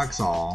าคสอง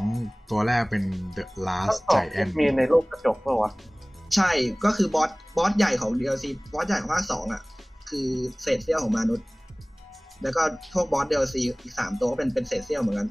ตัวแรกเป็น The ภา Last คสอง Giant มีในรูปกระจกเปล่าวะใช่ก็คือบอสบอสใหญ่ของ DLC บอสใหญ่ของภาคสองอะ คือเศษเสี้ยวของมนุษย์ แล้วก็พวกบอส DLC อีกสามตัวก็เป็นเป็นเศษเสี้ยวเหมือนกัน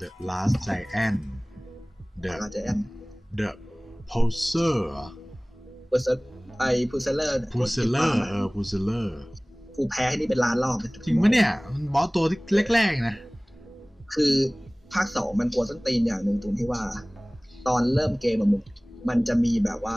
The Last Giant The อาจจะแอน The Poser เปอร์เซไอพูเซเลอร์ p u z z l e r เออ p u z z l e r กูแพ้ให้นี่เป็นล้านรอบจริงปะเนี่ยมันบอสตัวที่แรกๆนะ คือ ภาคสองมันกลัวส้นตีนอย่างหนึ่งตรงที่ว่า ตอนเริ่มเกมอะมึงมันจะมีแบบว่า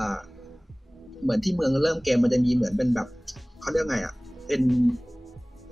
เหมือนที่เมืองเริ่มเกมมันจะมีเหมือนเป็นแบบเขาเรียกไงอะ เป็น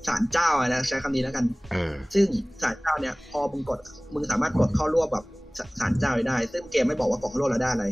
ศาลเจ้าอะนะใช้คำนี้แล้วกันเออซึ่งศาลเจ้าเนี่ย พอมึงกดมึงสามารถกดเข้าร่วมแบบศศาลเจ้าได้ ซึ่งเกมไม่บอกว่ากดเข้าร่วมแล้วได้อะไร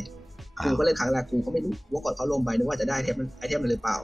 อ้าวกูก็เล่นครั้งแรกกูก็ไม่รู้ว่ากดเข้าร่วมไปนึกว่าจะได้ item item มันหรือเปล่า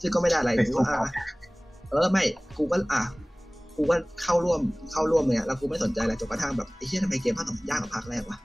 ซึ่งก็ไม่ได้อะไรกูก็อะเออไม่กูก็อะ กูก็เข้าร่วมเข้าร่วมเนี่ยแล้วกูไม่สนใจอะไรจนกระทั่งแบบไอ้เหี้ยทำไมเกมภาคสองยากกว่าภาคแรกวะ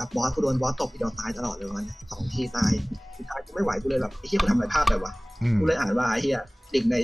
รับบอสกูโดนบอสตบทีเดียวตายตลอดเลยวันนี้สองทีตายสุดท้ายกูไม่ไหวกูเลยแบบไอ้เหี้ยกูทำอะไรพลาดไปวะอืมกูเลยอ่านว่าไอ้เหี้ยสิ่งใน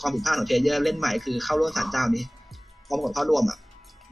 ความผิดพลาดของ player เล่นใหม่คือเข้าร่วมศาลเจ้านี้พอมากดเข้าร่วมอะ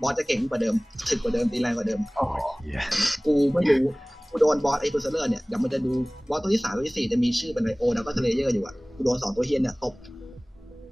บอสจะเก่งกว่าเดิมถึกกว่าเดิมตีแรงกว่าเดิมอ๋อเหี้ยกูไม่รู้กูโดนบอสไอ้คูเซอร์เนี่ยเดี๋ยวมันจะดูบอสตัวที่สามตัวที่สี่จะมีชื่อเป็นไอโอแล้วก็เทเลเยอร์อยู่อะกูโดนสองตัวเฮียนเนี่ยตบ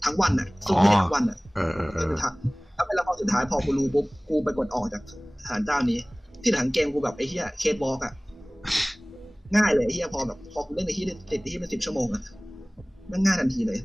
ทั้งวันอะสู้ไม่ได้ทั้งวันอะเออเออเอแล้วอสุดท้ายแล้วเป็นละครสุดท้ายพอกูรู้ปุ๊บกูไปกดออกจากสถานเจ้านี้ ที่หลังเกมกูแบบไอ้เฮียเคสบอสอะง่ายเลยไอ้เฮียพอแบบพอกูเล่นไอ้ที่ติดไอ้ที่เป็นสิบชั่วโมงอะมันง่ายทันทีเลย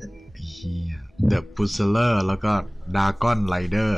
เฮีย The p u z z l e r แล้วก็ Dragon Rider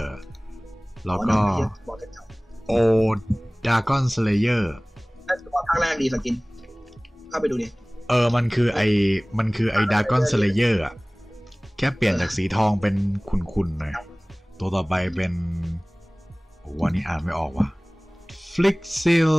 แล้วก็ไอ้เหี้ยบอสกระจอก O Dragon Slayer นั่นคือบอสภาคแรกดีสกิน เข้าไปดูดิ เออ มันคือไอ มันคือไอ Dragon Slayer อะ แค่เปลี่ยนจากสีทองเป็นขุนๆหน่อย ตัวต่อไปเป็นโอ้วันนี้อ่านไม่ออกว่ะ Flick Seal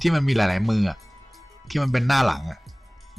ที่มันมีหลาย ๆ มืออะที่มันเป็นหน้าหลังอะ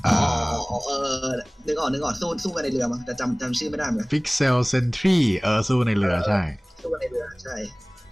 อ๋อ่อาอ๋อเออนึกออกนึกออกสู้สู้กันในเรือมั้งแต่จำจำชื่อไม่ได้เหมือนกัน Pixel Sentry เออสู้ในเรือใช่ สู้กันในเรือใช่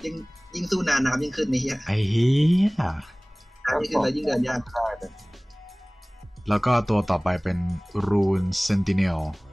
ยิ่งยิ่งสู้นานน้ำยิ่งขึ้นนี่เฮียไอ้เฮียน้ำยิ่งขึ้นแล้วยิ่งเดินยากได้เลยแล้วก็ตัวต่อไปเป็น Rune Sentinel นึ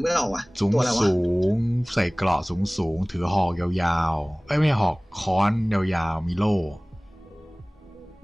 กไม่ออกว่ะสูงตัวอะไรวะสูงใส่เกราะสูงสูงถือหอกยาวๆเอ้ยไม่ใช่หอกค้อนยาวๆมีโล่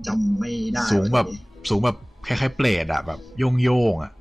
จำไม่ได้ สูงแบบว่ะสูงแบบคล้ายๆเปรตอะแบบโยงโยงๆอะ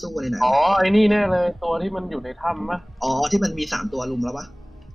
สู้กันในไหนอ๋อไอ้นี่แน่เลย ตัวที่มันอยู่ในถ้ำปะอ๋อที่มันมีสามตัวลุมแล้วปะ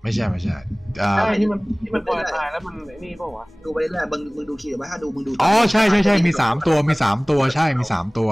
ไม่ใช่ไม่ใช่อ่าใช่ที่มันที่มันปล่อยตายแล้วมันไอ้นี่เปล่าวะดูไปเรื่อยๆมึงมึงดูคีย์ไว้ถ้าดูมึงดูอ๋อใช่ใช่ใช่มีสามตัวมีสามตัวใช่มีสามตัว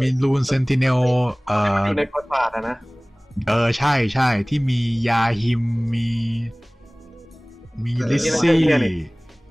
มีรูนเซนติเนลเอ่ออยู่ในปราสาทอะนะ เออใช่ใช่ที่มียาฮิมมี มีลิซซี่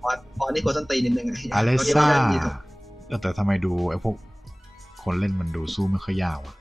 พอพอนี่โคสันตีนิดนึงไงอเลตัวที่ซ่าเล่นดีสุดเออแต่ทำไมดูไอ้พวกคนเล่นมันดูสู้ไม่ค่อยยากว่ะ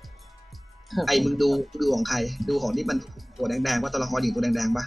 ไอ้มึงดูดูของใคร ดูของที่มันตัวแดงๆว่าตัวละครหญิงตัวแดงๆปะ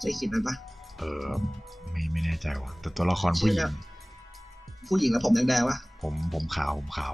ใช่ขีดนั้นปะเออ ไม่ไม่แน่ใจว่ะแต่ตัวละครผู้หญิงผู้หญิงแล้วผมแดงๆปะผมผมขาวผมขาว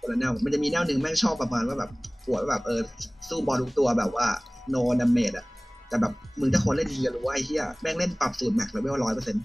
คนละแนวมันจะมีแนวหนึ่งแม่งชอบประมาณว่าแบบปวดว่าแบบเออสู้บอลทุกตัวแบบว่า no damage อะแต่แบบมึงถ้าคนเล่นจริงจะรู้ว่าไอ้เหี้ยแม่งเล่นปรับสูตรแม็กเลเวลร้อยเปอร์เซ็นต์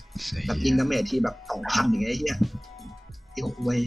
แบบยิงดาเมจที่แบบสองพันอย่างเงี้ยไอ้เหี้ยไอ้คุย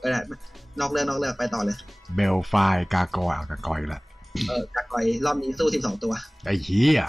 ไปไหนนอกเรื่องนอกเรื่องไปต่อเลย เบลไฟกากอยเอากากอยละเออจากไอยรอบนี้สู้สิบสองตัวไอ้เหี้ย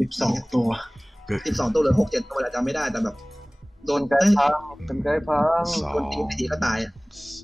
สิบสองตัวสิบสองตัวหรือหกเจ็ดตัวแหละจำไม่ได้แต่แบบ โดนเป็นไกเอ้ยด์พังเป็นไกด์พังสองโดนตีไปทีก็ตายอะเฮ้ยเฮ้ย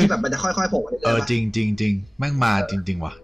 ที่แบบมันจะค่อยๆโผล่มาเรื่อยๆเออปะจริงจริงจริงแม่งมาจริง ๆ ว่ะ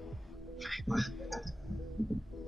มา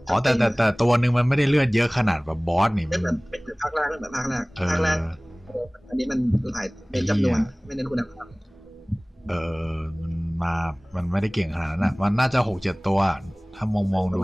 อ๋อแต่แต่แต่ตัวหนึ่งมันไม่ได้เลือดเยอะขนาดแบบบอสนี่ไม่มันเหมือนเป็นเหมือนภาคแรกไม่เหมือนภาคแรกเออภาคแรกเอออันนี้มันหลายเป็นจำนวนไอ้เหี้ยไม่เน้นคุณภาพเออมันมามันไม่ได้เก่งขนาดนั้นอะมันน่าจะหกเจ็ดตัว ถ้ามองมองดู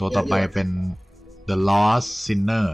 ตัวต่อไปเป็น The Lost Sinner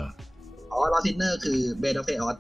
อ๋อ Lost Sinner คือ Bed of Chaos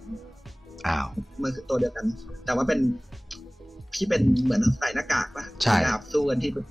อ้าว มันคือตัวเดียวกัน แต่ว่าเป็น ที่เป็นเหมือนใส่หน้ากากปะใช่ดาบสู้กันที่เป็น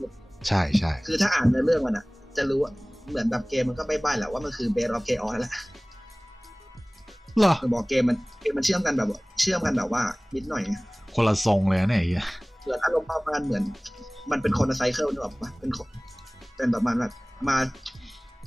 ใช่ใช่คือถ้าอ่านในเรื่องมันอะจะรู้ว่าเหมือนแบบเกมมันก็ใบ้ๆแหละว่ามันคือ Bed of Chaos แหละเหรอคือบอกเกมมันเกมมันเชื่อมกันแบบว่าเชื่อมกันแบบว่านิดหน่อยไงคนละทรงเลยนะเนี่ยไอ้เหี้ยเหมือนอารมณ์ประมาณเหมือน มันเป็นคนละ cycle นึกออกปะเป็นคนเป็นแบบมันแบบมา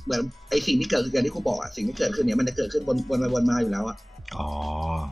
เหมือนไอสิ่งที่เกิดขึ้นอย่างที่กูบอกอะสิ่งที่เกิดขึ้นเนี่ยมันจะเกิดขึ้นวนวนมาวนมาอยู่แล้วอะอ๋อ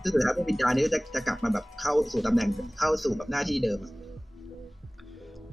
ซึ่งสุดท้ายพวกวิญญาณนี้ก็จะจะกลับมาแบบเข้าสู่ตำแหน่งเข้าสู่แบบหน้าที่เดิมอะ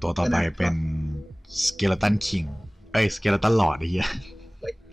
ตัวต่อไปเป็น Skeleton King เอ้ย Skeleton Lord ไอ้เหี้ย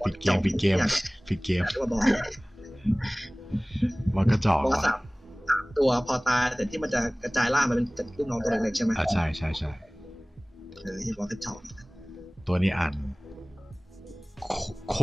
ปิดเกมปิดเกมอยากปิดเกมอยากได้ว่าบอสมันก็จอกบอสว่ะสามสามตัวพอตายแต่ที่มันจะกระจายล่างมันเป็นลูกน้องตัวเล็กๆใช่ไหมอะใช่ใช่ใช่เออที่บอสกระจอกตัวนี้อ่านโค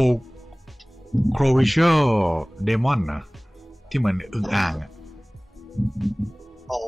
โครวิชDemon นะ ที่เหมือนอึ่งอ่างอะอ๋อ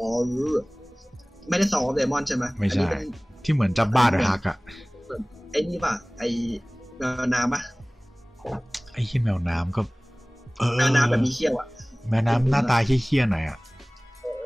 ไม่ได้ Song Demon ใช่ไหมไม่ใช่อันนี้เป็นที่เหมือน Jabba the Hutt อะไอ้นี่ป่ะ ไอ้แมวน้ำป่ะไอ้ที่แมวน้ำก็ เออแมวน้ำแบบมีเขี้ยวอะแมวน้ำหน้าตาเหี้ยๆหน่อยอะ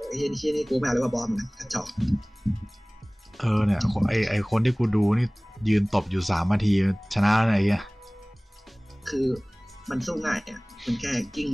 ไอ้เหี้ยนี่เหี้ยนี่กูไม่เอาเลยว่าบอสมันกระจอกเออเนี่ยคนไอไอคนที่กูดูนี่ยืนตบอยู่สามนาทีชนะอะไรเงี้ยคือ มันสู้ง่ายอะมันแค่กลิ้ง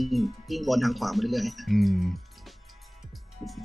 กลิ้งบอสทางขวามาเรื่อยๆอืม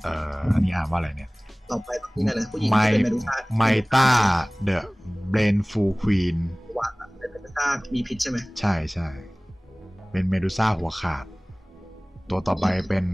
เอ่ออันนี้อ่านว่าอะไรเนี่ย ต่อไปต้องนี่เลยผู้หญิงไม่จะเป็นเมดูซ่า Mytha the Baneful Queen วางอะเป็นเมดูซ่ามีพิษใช่ไหมใช่ใช่เป็นเมดูซ่าหัวขาด ตัวต่อไปเป็น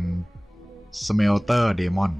Smelter Demon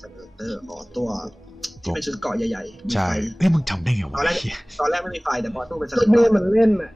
สเปเตอร์อ๋อตัวตั ที่วเป็นชุดเกราะใหญ่ๆมีใช่ไฟเอ้ยมึงจำได้ไงวะตอนแรกไอ้เหี้ยตอนแรกไม่มีไฟแต่พอตู้เป็นสก็เปเตอให้ร์มันเล่นอะ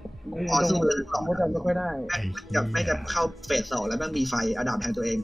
อ๋อสู้เลยสองผมจำไม่ค่อยได้ไอ้เหี้ยกับไม่กับเข้าเฟสสองแล้วแม่งมีไฟเอาดาบแทงตัวเอง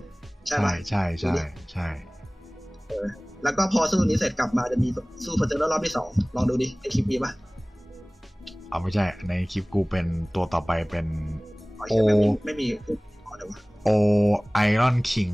ใช่ใช่ไหมใช่ใช่ใช่แล้วก็พอสู้นี้เสร็จกลับมาจะมีสู้เฟอร์เซอร์รอบที่สองลองดูดิในคลิปมีปะเอาไม่ใช่ ในคลิปกูเป็นตัวต่อไปเป็นอ๋อใช่ไหมโอ้ไม่มีไม่มีอ๋อเดี๋ยววะ Old Iron King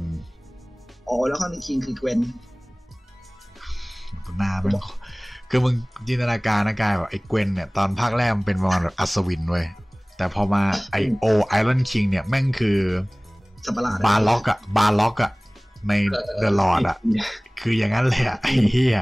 อ๋อแล้วข้อนี้คิงคือเกวนห น้ามันคือมึงจินตนาการนะกายแบบไอ้เกวนเนี่ย ตอนภาคแรกมันเป็นประมาณแบบอัศวินเว้ยแต่พอมาไอ Old Iron King เนี่ยแม่งคือสัตว์ประหลาด Balrogอะ Balrog อะใน The Lord อะคืออย่างนั้นเลยอะไอ้เหี้ย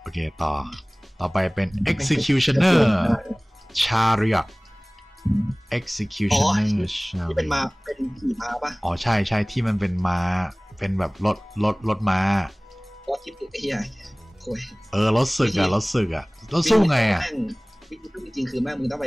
โอเคต่อ ต่อไปเป็น Executioner chariot executioner ที่เป็นมาเป็นขี่ม้าปะอ๋อใช่ใช่ที่มันเป็นม้า เป็นแบบรถรถรถม้าบอสทิปติดไอ้เหี้ย โอ้ยเออรถศึกอะรถศึกอะแล้วสู้ไงอะแม่งวิธีสู้จริงๆคือแม่งมึงต้องไป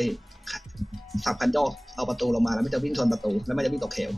สับคันโยกเอาประตูลงมาแล้วมันจะวิ่งชนประตูแล้วมันจะวิ่งตกเหว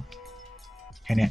แค่เนี้ย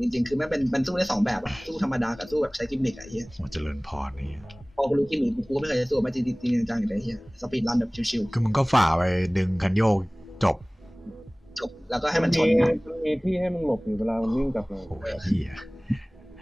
จริงๆ คือแม่งเป็นมันสู้ได้สองแบบอะสู้ธรรมดากับสู้แบบใช้กิมมิคอะไอ้เหี้ยหัวเจริญพรนี่พอกูรู้กิมมิคกูก็ไม่เคยจะสู้มาจริงๆจริงๆจังๆอย่างไรเหี้ยสปีดรันแบบชิวคือมึงก็ฝ่าไปดึงคันโยกจบๆจบแล้วก็ให้มันชนมันมีที่ให้มันหลบอยู่เวลามันวิ่งกลับมาโอ้ยเหี้ย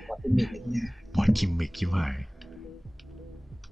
บอสกิมมิคไอ้เหี้ยบ อลคิมมิกคิมหาย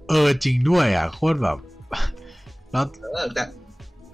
เออจริงด้วยอะ โคตรแบบ แล้วเออแต่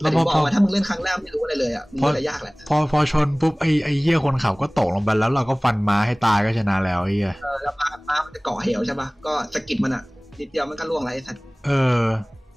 แล้แต่วถึพองพอบอกว่าถ้ามึงเล่นครั้งแรกไม่รู้อะไรเลยอะมึงพอก็เลยยากแหละพอพอชนปุ๊บไอไอเหี้ยคนขับก็ตกลงไปแล้วเราก็ฟันม้าให้ตายก็ชนะแล้วไอ้เหี้ยเออแล้วม้าม้ามันจะเกาะเหวใช่ปะก็สะกิดมันอะนิดเดียวมันก็ร่วงไรไอ้สัตว์เออ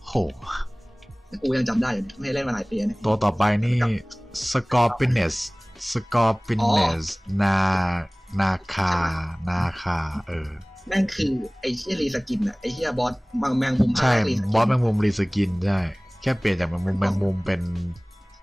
โหกูยังจำได้อยู่เนี่ยไม่ได้เล่นมาหลายปีเนี่ยตัวต่อไปนี่ Scorpioness Scorpioness Na Najka Najka เออแม่งคือไอ้เหี้ย reskin อะไอ้เหี้ยบอสบางแมงมุมใช่ภาค reskinบอสแมงมุม reskin ใช่แค่เปลี่ยนจากแมงมุมแมงมุมเป็น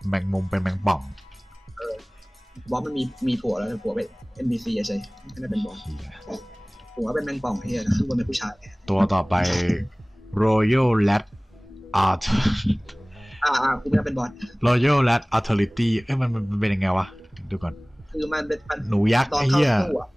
แมงมุมเป็นแมงป่องบอสมันมีมีผัวแล้วแต่ผัวเป็น NPC อะใช่ไม่ได้เป็นบอสเหี้ยผัวเป็นแมงป่องไอ้เฮียแล้วข้างบนเป็นผู้ชายตัวต่อไป Royal Lat Art อ่าอ่ากูไม่ได้เป็นบอส Royal Lat Authority เอ้ยมันมันมันเป็นยังไงวะ ดูก่อน คือมันเป็นมันหนูยักษ์ตอนไอ้เข้าเหี้ยสู้อะ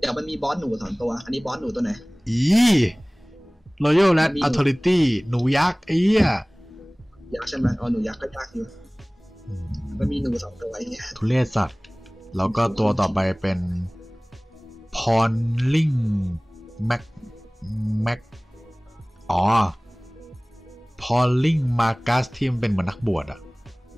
เดี๋ยวมันมีบอสหนูสองตัว อันนี้บอสหนูตัวไหน อี Royal Lat มันมี Authority หนูยักษ์ไอ้เหี้ยยักษ์ใช่ไหมอ๋อหนูยักษ์ก็ยากอยู่อืมมันมีหนูสองตัวไอ้เฮียทุเรศสัตว์ แล้วก็ตัวต่อไปเป็นพรลิงแม็กแม็กอ๋อพอลลิงมากัสที่มันเป็นเหมือนนักบวชอะ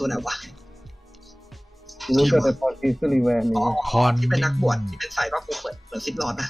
ตัวไหนวะ รู้แต่แต่ตอนซีซีรีแวนอ๋อนี่พรที่เป็นนักบวชที่เป็นใส่ผ้าคลุมเหมือนเหมือนซิปหลอดนะ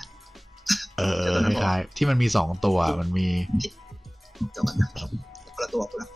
เออเออคล้ายๆที่มันมีสองตัวมันมีเดี๋ยวมันนะคนละตัวคนละ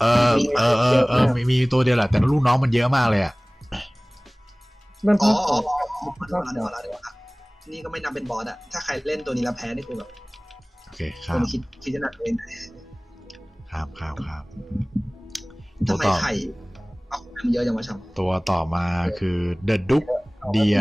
เออเออเออเออมีมีตัวเดียวแหละแต่ลูกน้องมันเยอะมากเลยอะนั่นอ๋อภาคอ๋ต่อออ๋อเดี๋ยวเดี๋ยวเดี๋ยวนี่ก็ไม่นับเป็นบอสอะถ้าใครเล่นตัวนี้แล้วแพ้นี่กูแบบโอเคครัคบนคิดพิจารณาตัวเองครับครับครับตัทำวไมต่อไข่เอา มันเยอะจังวะชาวตัวต่อมาคือ The Duke เดีย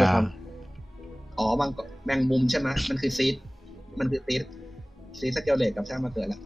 อ๋อบางกแมงมุมใช่ไหมมันคือซีดมันคือซีดซีดสเกลเลตกับช่างมาเกิดแล้ว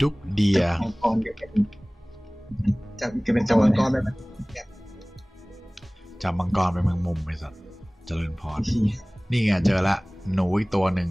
ดุกเดียมังกรกับเป็นจากจะเป็นจากมังกรตัวไหนไปจากมังกรเป็นแมงมุมไปสัตว์เจริญพรนี่ไงเจอละ หนูอีกตัวหนึ่ง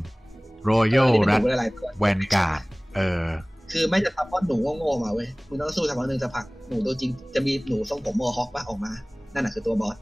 Royal เออ Rat นี่เป็นหนูหลายๆตัว Vanguard เออ คือไม่จะทำว่าหนูโง่ๆมาเว้ยมึงต้องสู้สักพักหนึ่งสักพักหนูตัวจริงจะมีหนูทรงผม mohawk ปะออกมา นั่นแหละคือตัวบอส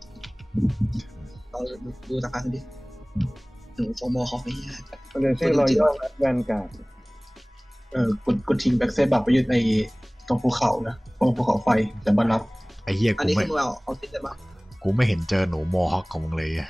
ลองดูดูสักพักหนึงดิหนูทรง mohawk ไอ้เหี้ยมันจะชื่อจริงๆ Royal Rat Vanguard เออกดกดทิ้งแบ็กเซตบักไปยึดในตรงภูเขานะตรงภูเขาไฟแต่มารับไอ้เหี้ยอันกูนี้ไม่คือมึงเอาเอาติดได้ปะกูไม่เห็นเจอหนู mohawk ของมึงเลยอะ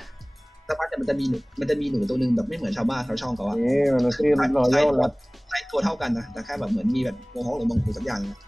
สักพักแต่มันจะมีหนูมันจะมีหนูตัวหนึ่งแบบไม่เหมือนชาวบ้านชาวช่องเขาอะนี่มันจะชื่อ Royal Rat ใช้ตัวเท่ากันนะแต่แค่แบบเหมือนมีแบบ mohawk หรือมงกุฎสักอย่างนะ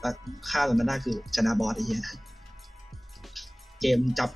แต่ค่ามันได้คือชนะบอสไอ้เหี้ยเกมจับ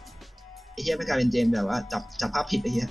ไอ้เหี้ยไม่กลายเป็นเกมแบบว่า จับจับภาพผิดไอ้เหี้ย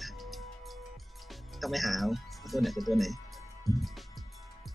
ต้องไปหาว่าตัวไหนเป็นตัวไหน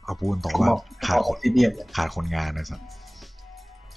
เอาพูดตรงเขาว่าบอกขาเขาดออกซิเดียนเนี่ยขาดคนงานนะสัส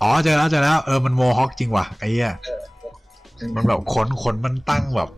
อ๋อเจอแล้วเจอแล้วเออมันโมฮอคจริงว่ะไอ้เหี้ยมันแบบขนขนมันตั้งแบบ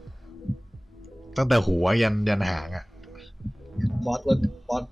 ตั้งแต่หัวยันยันหางอะบอสตัวบอส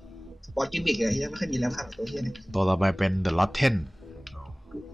บอสกิมมิกอะไรเหี้ยไม่ค่อยมีแล้วค่ะตัวเหี้ยเนี่ยตัวต่อไปเป็น The Lot Ten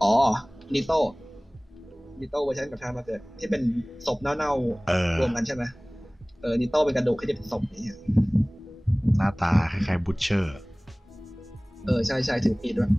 อ๋อนิโต้นิโต้เวอร์ชันกับทางมาเกิด ที่เป็นศพเน่าเออๆรวมกันใช่ไหมเออนิโต้เป็นกระดูกที่จะเป็นศพนี่หน้าตาคล้ายๆบุชเชอร์ เออ ใช่ใช่ถือปีดด้วย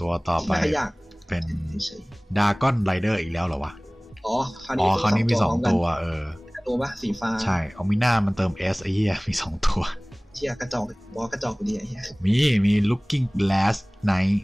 ตัวต่อไปไม่ขยากเป็นเฉยดากอนไรเดอร์อีกแล้วเหรอวะๆอ๋อคราวอ๋อนี้คราวนี้มีสองพร้ตัวกันเออ ตัวปะสีฟ้า ใช่เอามีหน้ามันเติม S ไอ้เหี้ยมีสองตัวเชียกระจอกบอสกระจอกกูดีไอ้เหี้ยมีมี Looking Glass Night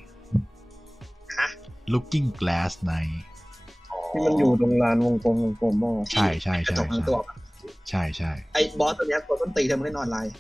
ฮะ Looking Glass Night ที่มันอยู่ตรงลานวงกลมวงกลมบ้างใช่ใช่กระใช่จอกทั้งใช่ตัวใช่ใช่ไอ้บอสตัวเนี้ยตัวต้นตีทำมึงเล่นออนไลน์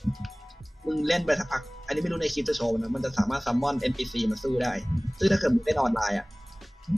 มึงเล่นไปสักพัก อันนี้ไม่รู้ในคลิปจะโชว์นะ มันจะสามารถซัมมอน NPC มาสู้ได้ ซึ่งถ้าเกิดมึงเล่นออนไลน์อะ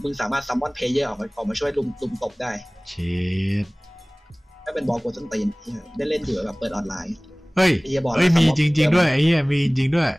มึงสามารถซัมมอนเพลเยอร์ออกมาออกมาช่วยลุมลุมตบได้ เชด ถ้าเป็นบอสกดต้นตีนเหี้ยได้เล่นอยู่แบบเปิดออนไลน์ เฮ้ยไอ้เหี้ยบอลเฮ้ยแล้วมีสมองจริง ๆ ด้วยไอ้เหี้ยมีจริงๆด้วย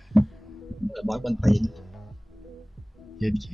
เปิดบอสกวนตีนเย็ดเค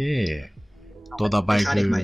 ตัวต่อไปฆ่าคืเด็กอใหม่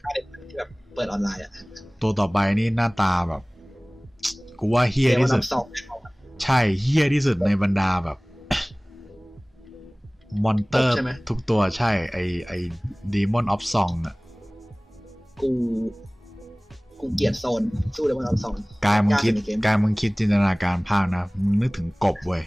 ฆ่าเด็กใหม่ที่แบบเปิดออนไลน์อะตัวต่อไปนี่หน้าตาแบบ กูว่าเฮี้ยเรียกที่ว่าสุดน้ำสองใช่เฮี้ยที่สุดในบรรดาแบบ monster ใช่ไหมทุกตัวใช่ ไอไอ Demon of Song อะกู กูเกลียดโซน สู้เลยว่าน้ำสองกายมึงคิดยากในเกมกายมึงคิดจินตนาการภาพนะมึงนึกถึงกบเว้ย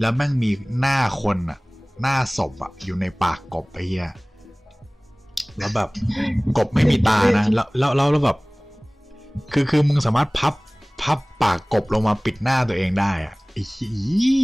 แล้วแม่งมีหน้าคนอะหน้าศพอะอยู่ในปากกบไอ้เหี้ยแล้วแบบกบไม่มีตานะแล้วแล้วแล้วแล้วแบบ คือคือมึงสามารถพับพับปากกบลงมาปิดหน้าตัวเองได้อะไอ้เหี้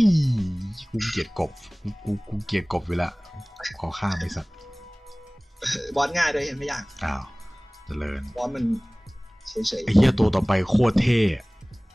ยกูเกลียดกบกูกูกูเกลียดกบอยู่แล้วขอข้ามไปสัตว์บอสง่ายด้วยไม่ยากอ้าวเจริญบอสมัน เฉยไอ้เหี้ยตัวต่อไปโคตรเท่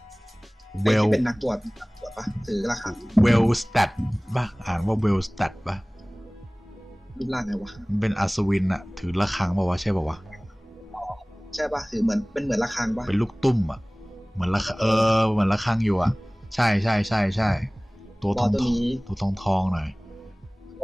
ๆเวไอ้ลที่เป็นนักตรวจนักตรวจปะถือระฆังเวลสแตทป่ะอ่านว่าเวลสแตทป่ะรูปร่างไงวะมันเป็นอัศวินอะถือระฆังป่าวะใช่ป่าวะใช่ปะถือเหมือนเป็นเหมือนระฆังปะเป็นลูกตุ้มอะเหมือนระฆังเออเหมือนระฆังอยู่อะใช่ใช่ใช่ใช่ตัวบทออสงตัวนี้ตัวทองทองหน่อย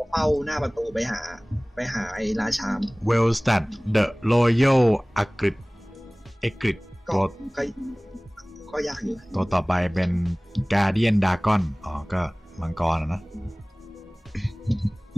เฝ้าหน้าประตูไปหา ไปหาไอ้ราชามเวลสแตทเดอะรอยัลอักฤษเอกฤษก็ตัวก็ก็ยากอยู่ตัวต่อไปเป็นกา a เดียนดากอนอ๋อก็มังกรอะนะ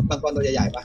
บางกรตัวใหญ่ๆปะ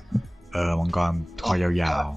เออมังกรคอยาว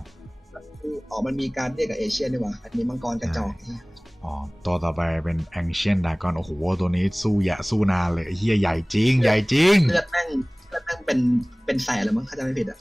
อ๋อมันมีการเรียกกับเอเชียนด้วยวะอันนี้มังกรกระจอกๆอ๋อตัวต่อไปเป็น Ancient Dragon โอ้โหตัวนี้สู้ยะสู้นานเลยไอ้เฮียใหญ่จริง ใหญ่จริงเลือดแม่งเลือดแม่งเป็นเป็นแสนเลยมั้งถ้าจำไม่ผิดอะ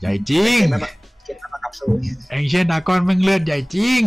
ใหญ่จริงเก็บมาแบบเก็บมากับสู้เนี่ยแองเชนดากอนแม่งเลือดใหญ่จริง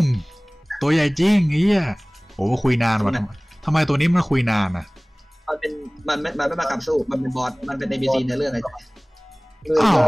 ตัวใหญ่จริงไอ้เหี้ยโอ้คุยนานว่ะทำไมทำไมตัวนี้มันคุยนานอะ มันเป็นมันไม่มันไม่มากับสู้มันเป็นบอสมันเป็นในบีซีในเรื่องไงเลือดอ๋อ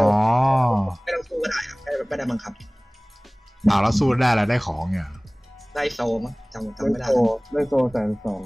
ได้ไม่ต้องสู้ก็ได้ครับไม่ไม่ได้บังคับเอาแล้วสู้ได้แล้วได้ของเนี่ยได้โซมั้งจำจำได้ไม่ได้โซได้โซแสนสอง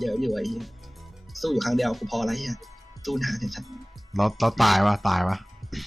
เยอะอยู่ไอ้เหี้ยสู้อยู่ครั้งเดียวกูพอแล้วเฮียสู้นานเนี่ยสัตว์แล้วแล้วตายวะตายวะ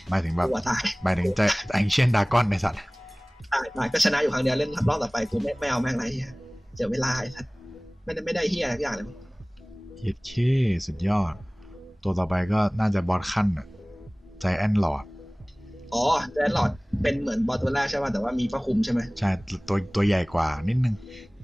หมายถึงแบบกลัวตายหมายถึงจะแองเชนดากอนในสัตว์ ตายตายก็ชนะอยู่ครั้งเดียวเล่นรอบต่อไปกูไม่ไม่เอาแม่งไรเฮียเสียเวลาไอ้สัตว์ไม่ได้ไม่ได้เฮียอะไรสักอย่างเลยมั้งเย็ดเคสุดยอด ตัวต่อไปก็น่าจะบอสขั้นอะใจแอนหลอดอ๋อแดนหลอดเป็นเหมือนบอสตัวแรกใช่ป่ะแต่ว่ามีพระคุมใช่ไหมใช่ตัวตัวใหญ่กว่านิดนึง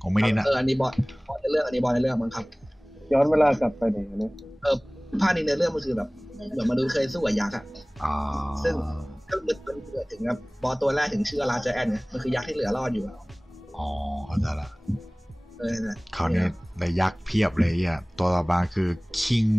ของไม่นิดนะเอออันนี้บอสบอสในเรื่องอันนี้บอสในเรื่องมั้งครับ ย้อนเวลากลับไปหนึ่งนะ ภาคนี้ในเรื่องมันคือแบบเหมือนมนุษย์เคยสู้กับยักษ์อะอ่าซึ่งก็มันมันเกิดถึงกับบอสตัวแรกถึงชื่อลาเจแอนไงมันคือยักษ์ที่เหลือรอดอยู่อะอ๋อเข้าใจละเออนั่นแหละเขาวนี่ได้ยักษ์เพียบเลยอะตัวต่อมาคือ King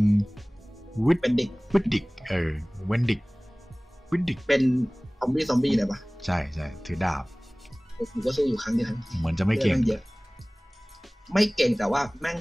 วิดเป็นเด็กวิดดิกเออเวนดิกวิดดิกเป็นซอมบี้ซอมบี้เลยปะใช่ใช่ถือดาบกูก็สู้อยู่ครั้งเดียวเหมือนจะไม่เก่งลือดแเยอะไม่เก่งแต่ว่าแม่ง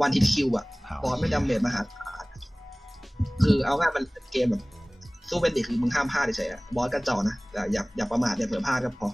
วันฮิตคิวอะอ้าวบอสไม่ดาเมจมหาศาลคือเอาง่ายมันเป็นเกมแบบสู้เป็นเด็กคือมึงห้ามพลาดเฉยๆอะบอสกระจอกนะแต่อย่าอย่าประมาทอย่าเผลอพลาดก็พอ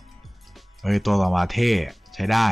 เฮ้ยตัวต่อมาเท่ใช้ได้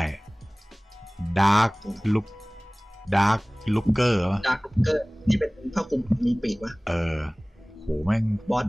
ดาร์กลุกดาร์กลุกเกอร์ดาร์คเกอร์ที่เป็นผ้าคลุมมีปีกวะเออโหแม่งบอส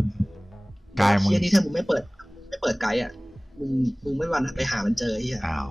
กายมึงเฮียนี่ถ้ามึงไม่เปิด ไม่เปิดไกด์อะมึงมึงไม่วันไปหามันเจอไอ้เฮียอ้าว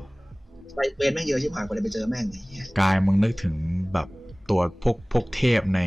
ไปเวนแม่งเยอะชิบหายกว่าจะไปเจอแม่งไอ้เฮียกายมึงนึกถึง แบบตัวพวกพวกเทพใน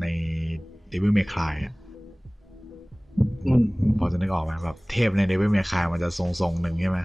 ในเดวิลเมคายอะอืมพอจะนึกออกไหมแบบเทพใน Devil May Cry มันจะทรงทรงๆหนึ่งใช่ไหม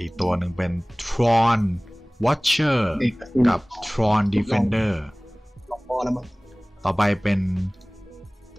อีกตัวหนึ่งเป็น Throne Watcher เด็กกับ Throne Defender last boss แล้วมั้งต่อไปเป็น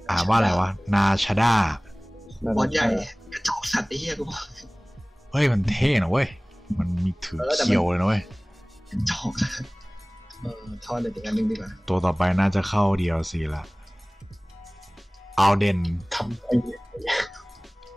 อ่านว่าอะไรวะ Nashandraบอสใหญ่กระจอกสัสไอ้เหี้ยกูบอกเฮ้ย มันเท่นะเว้ย มันมีถือเออแต่มันเคียวเลยนะเว้ยกระจอก เออทอนเลยอีกอันหนึ่งดีกว่าตัวต่อไปน่าจะเข้า DLC ละ Aldia ทำไป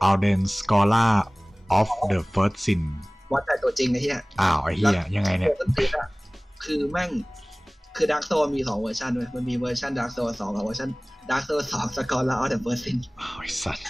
Aldia Scholar of the First Sinบอสใหญ่ตัวจริงไอ้เหี้ยอ้าวไอ้เหี้ยยังไงเนี่ยปกติอะคือแม่งคือ Dark Souls มีสองเวอร์ชันด้วยมันมีเวอร์ชัน Dark Souls สองกับเวอร์ชัน Dark Souls สอง Scholar of the First Sin อ้าวไอ้สัตว์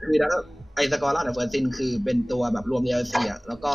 คือ Dark ไอ Scholar of the First Sin คือเป็นตัวแบบรวม DLC อะแล้วก็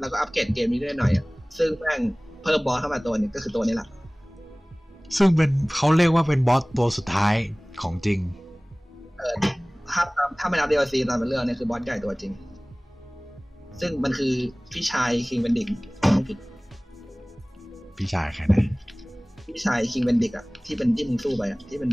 แล้วก็อัปเกรดเกมนี้ด้วยหน่อยอะซึ่งแม่ง เพิ่มบอสเข้ามาตัวหนึงก็คือตัวนี้แหละซึ่งเป็นเขาเรียกว่าเป็นบอสตัวสุดท้ายของจริงถ้าถ้าไม่นับ DLC ตามเป็นเรื่องเนี่ยคือบอสใหญ่ตัวจริง ซึ่งมันคือพี่ชายคิงเบนดิกไม่ผิดพี่ชายใครนะพี่ชายคิงเบนดิกอะที่เป็นที่มึงสู้ไปอะที่เป็น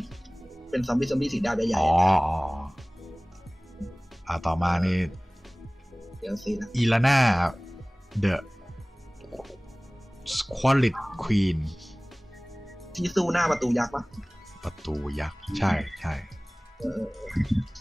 เป็นซอมบี้ซอมบี้สีดาวใหญ่อ๋ออ๋ออ่าต่อมานี่ๆ DLC ละอีลาน่าเดอะส ควอลิตควีนที่สู้หน้าประตูยักษ์ปะประตูยักษ์ ใช่ใช่เออ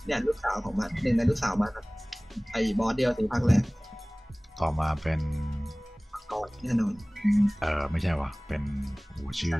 เนี่ยลูกสาวของมันหนึ่งในลูกสาวมันอะไอ้บอสเดียวสีภาคแรกต่อมาเป็นก่อนแน่นอนเออไม่ใช่วะเป็นโอ้ชื่อ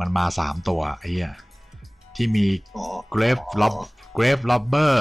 มันมาสามตัวไอ้เหี้ยที่มีอ๋อ Grave Rob Grave Robber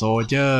Soldier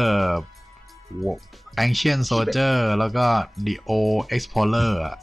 Ancient Soldier แล้วก็ The Old Explorer อะ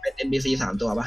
เป็น NPC สามตัวปะ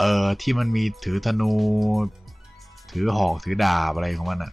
เออ ที่มันมีถือธนู ถือหอกถือดาบอะไรของมันอะ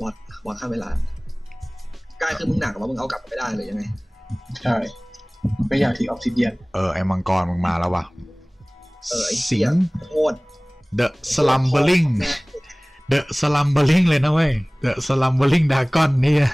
บอสบอสข้ามเวลากลายคือมึงหนักกว่ามึงเอากลับไม่ได้เลยยังไง ใช่ไม่อยากทิ้ง obsidian เออ ไอ้มังกรมึงมาแล้ววะเออไอ้สิเหี้ยงโคตร The Slumbering The Slumbering เลยนะเว้ย The Slumbering Dragon เนี่ย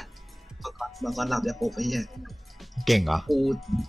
บางคนหลับจะปลุกไอ้เหี้ยเก่งเหรอ กู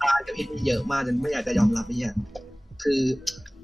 ตายกับพี่นี่เยอะมากจนไม่อยากจะยอมรับไอ้เหี้ยคือ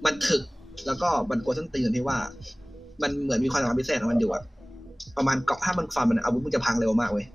มันถึกแล้วก็มันกลัวส้นตีนที่ว่า มันเหมือนมีความสามารถพิเศษของมันอยู่อะประมาณเกาะถ้ามันฟันมันอาวุธมันจะพังเร็วมากเว้ย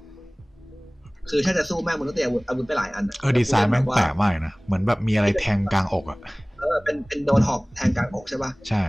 คือถ้าจะสู้แม่งมึงต้องเตรียมอาวุธอาวุธไปหลายอันอะเออดีไซน์แม่งบบว่าแปลกมากนะเหมือนแบบมีอะไรแทงกลางอกอะเออเป็นเป็นโดนหอกแทงกลางอกใช่ป่ะใช่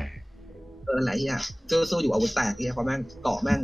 เออนั่นแหละที่อะสู้สู้อยู่อาวุธแตกที่เพราะแม่งเกาะแม่ง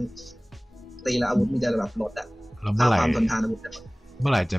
ตีแล้วอาวุธมันจะแบบลดอะ แล้วค่าเมื่อไหร่ความทนทานอาวุธจะลดเมื่อไหร่จะ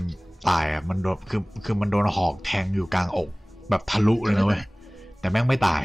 ตายอะมันโดนคือคือมันโดนหอกแทงอยู่กลางอก แบบทะลุเลยนะเว้ยแต่แม่งไม่ตาย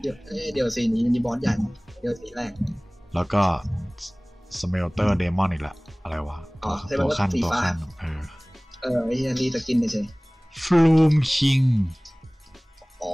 เดี๋ยวเอ้ยเดี๋ยวซีนี้มีบอสใหญ่เดี๋ยวซีแรก แล้วก็สเมลเตอร์เดมอนอีกละอะไรวะอ๋ตัวอใช่ไหมตัวขั้นว่าสีตัวฟ้าขั้นเออเออไอ้เฮียรีสกินเฉยฟลูมคิงๆอ๋อ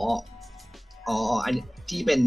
อ๋ออ๋ออันนี้ที่เป็น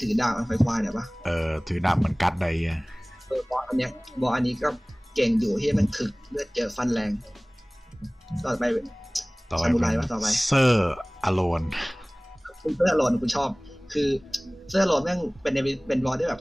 ถือดาบอันไฟควายเนี่ยปะเออถือดาบเหมือนกัดใดอะ เออบอสอันเนี้ยบอสอันนี้ก็เก่งอยู่ที่มันถึกเลือดเจอฟันแรง ต่อไปต่อไปซามูเป็ไรนวะต่อไปเซอร์Alonneกู Sir Alonne กูชอบ คือ Sir Alonne แม่งเป็นในเป็นบอสที่แบบ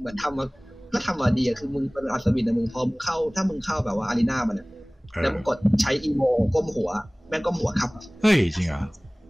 เหมือนทำมาก็ทำมาดีอะคือมึงเป็นอัศวินนะมึงพอมึงเข้า ถ้ามึงเข้าแบบว่า arena มันอะเอแล้วอมึงกดใช้ emote ก้มหัว แม่งก้มหัวครับ เฮ้ย จริงเหรอ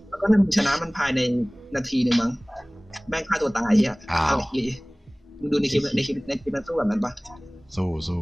แล้วก็ถ้ามึงชนะมันภายในนาทีหนึ่งมั้ง แม่งฆ่าตัวตายอะอ้าวเอาอีกที มึงดูในคลิปในคลิปในคลิปมันสู้แบบนั้นปะสู้สู้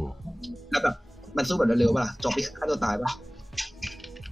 แล้วแบบมันสู้แบบเร็วๆปะล่ะจบที่ฆ่าตัวตายปะ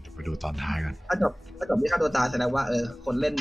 เดี๋ยวไปดูตอนท้ายกันถ้าจบถ้าจบที่ฆ่าตัวตายแสดงว่าเออคนเล่น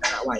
ชนะไว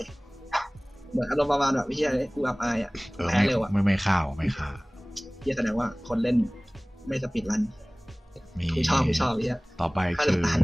เหมือนอารมณ์ประมาณแบบพี่เฮียกูอับอายอะเออแพ้ไม่เร็วอะไม่ไม่ข้าวไม่ข้าเฮียแสดงว่าคนเล่นไม่สปีดรันมีกูชอบกูชอบไอ้เหี้ยต่อไปข้าคือน้ำตาล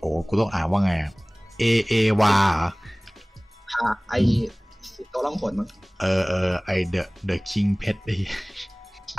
โอ้กูต้องอ่านว่าไงอะเอเอวาเหรอ หาไอตัวล่องผลมั้งเออเออไอเดอะเดอะคิงเพชรไอ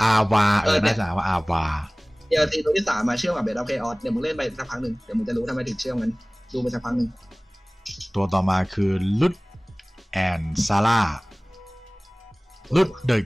อาวาเอเอออเนี่ยน่าจะอ่านว่าอาวาเดี๋ยวทีตัวที่สามมาเชื่อมกับ Bed of Chaos เดี๋ยวมึงเล่นไปสักพักหนึ่งเดี๋ยวมึงจะรู้ทำไมถึงเชื่อมกันดูไปสักพักหนึ่งตัวต่อมาคือ Lud and Zallen Lud the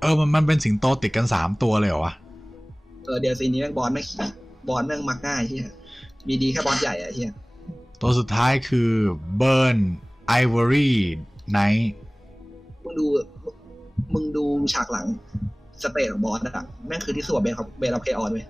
เออมันมันเป็นสิงโตติดกันสามตัวเลยเหรอวะเออเดี๋ยวซีนี้แม่งบอสแม่งบอสแม่งมักง่ายเหี้ยมีดีแค่บอสใหญ่อะเหี้ยตัวสุดท้ายคือ Burnt Ivory Knightมึงดู มึงดูฉากหลัง stage ของบอสอะแม่งคือที่สู้ Bed Bed of Chaos เว้ย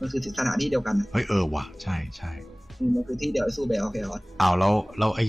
มันคือสถานที่เดียวกันอะเฮ้ยเออว่ะ ใช่ใช่อืมมันคือที่เดียวไอ้สู้ Bed of Chaosเอาแล้วแล้วไอ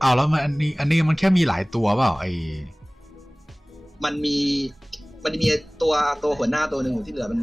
เอาแล้วมันอันนี้อันนี้มันแค่มีหลายตัวเปล่าไอมันมีมันมีตัวตัวหัวหน้าตัวหนึ่งอยู่ที่เหลือมัน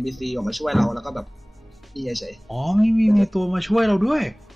NPC ออกมาช่วยเราแล้วก็แบบนี่เฉยอ๋อไม่มีมีตัวมาช่วยเราด้วยๆ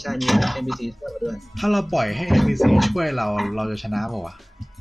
ใช่นี่ NPC ช่วยมาด้วยถ้าเราปล่อยให้ NPC ช่วยเราเราจะชนะป่าวะ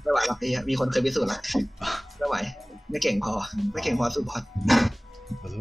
ไม่ไหวหรอกไอ้เะมีคนเคยพิสูจน์แล้วไม่ไหว ไม่เก่งพอ ไม่เก่งพอสู้บอสโอ้โห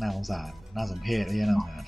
น่าสงสารน่าสมเพชไอ้เหี้ยน่าสงสาร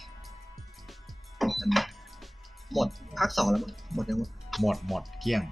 หมดภาคสองแล้วหมดยังวหมดหมดเกลี้ยง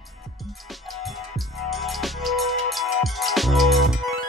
Thank you.